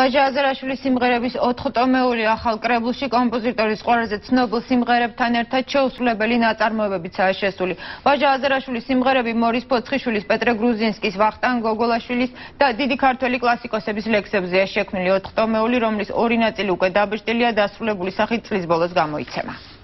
ვაჟა აზარაშვილის სიმღერების 4 ტომეული ახალ კრებულში კომპოზიტორის ყველაზე ცნობილ სიმღერებთან ერთად შეუსრულებელი ნაწარმოებებიცაა შესული. ვაჟა აზარაშვილის სიმღერები მორის ფოცხიშვილის, პეტრე გრუზინსკის, ვახტანგ გოგოლაშვილის და დიდი ქართველი კლასიკოსების ლექსებზეა შექმნილი 4 ტომეული, რომლის ორი ნაწილი უკვე დაბეჭდილია დასრულებული სახით წლის ბოლოს გამოიცემა.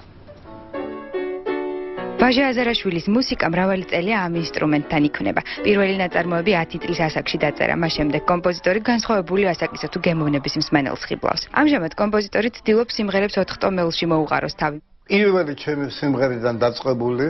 ვაჟა აზარაშვილის მუსიკა მრავალი წელია ამ ინსტრუმენტთან იქნება. პირველი ნაწარმოები 10 წლის ასაკში დაწერა, მას შემდეგ კომპოზიტორი განსხვავებული ასაკისა თუ გემოვნების მსმენელს ხიბლავს. ამჟამად კომპოზიტორი ცდილობს სიმღერებს 4 ტომელში მოუყაროს თავი. პირველი ჩემი სიმღერიდან დაწყებული,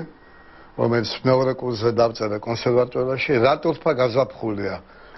რომელიც მეორე კურსზე დავწერა კონსერვატორიაში, რატურფა გაზაფხულია.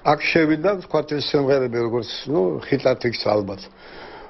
აქ შევიდა, თქვა ეს სიმღერები როგორც, ნუ, ხიტათიქს ალბათ.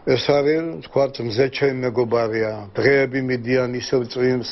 ეს არის, თქვა, მზე ჩემი მეგობარია, დღეები მიდიან ისევ წვიმს.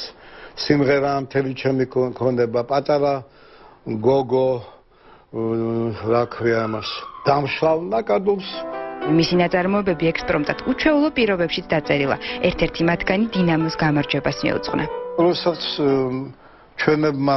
სიმღერა მთელი ჩემი ქონდება პატარა გოგო რა ქვია მას დამშალ ნაკადობს მისი ნაწარმოებები ექსპრომტად უჩვეულო პირობებშიც დაწერილა. ერთ-ერთი მათგანი დინამოს გამარჯვებას მიუძღვნა. როსაც ჩვენებმა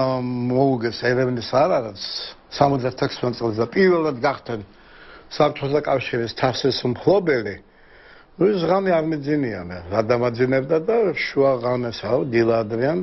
მოუგეს ერევნის არარაც 76 წელს და პირველად გახდნენ საბჭოთა კავშირის თასის მფლობელი ну ეს ღამე არ მეძინია მე რა დამაძინებდა და შუა ღამესაო დილადრიან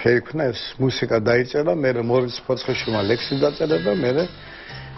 შეიქმნა ეს მუსიკა დაიწერა მე მორის ფოცხეშუმა ლექსი დაწერა და მე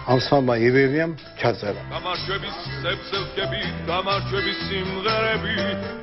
ამ სამა ივერიამ ჩაწერა. გამარჯვების სეფსელკები გამარჯვების სიმღერები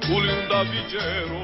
გული უნდა ვიჯერო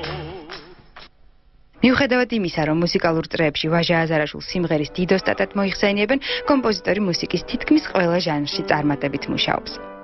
მიუხედავად იმისა, რომ მუსიკალურ წრეებში ვაჟა აზარაშვილ სიმღერის დიდ ოსტატად მოიხსენიებენ, კომპოზიტორი მუსიკის თითქმის ყველა ჟანრში წარმატებით მუშაობს.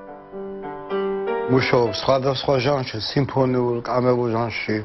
მუშაობს სხვადასხვა ჟანრში, სიმფონიურ, კამერულ ჟანრში,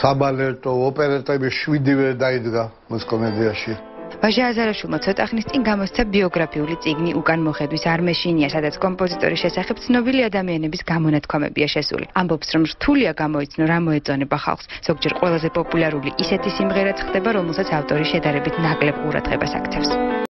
საბალეტო, ოპერეტები შვიდივე დაიდგა მუსკომედიაში. ვაჟა აზარაშვილმა ცოტა ხნის წინ გამოსცა ბიოგრაფიული წიგნი უკან მოხედვის არმეშინია, სადაც კომპოზიტორის შესახებ ცნობილი ადამიანების გამონათქვამებია შესული. ამბობს, რომ რთულია გამოიცნო რა მოეწონება ხალხს. ზოგჯერ ყველაზე პოპულარული ისეთი სიმღერაც ხდება, რომელსაც ავტორი შედარებით ნაკლებ ყურადღებას აქცევს.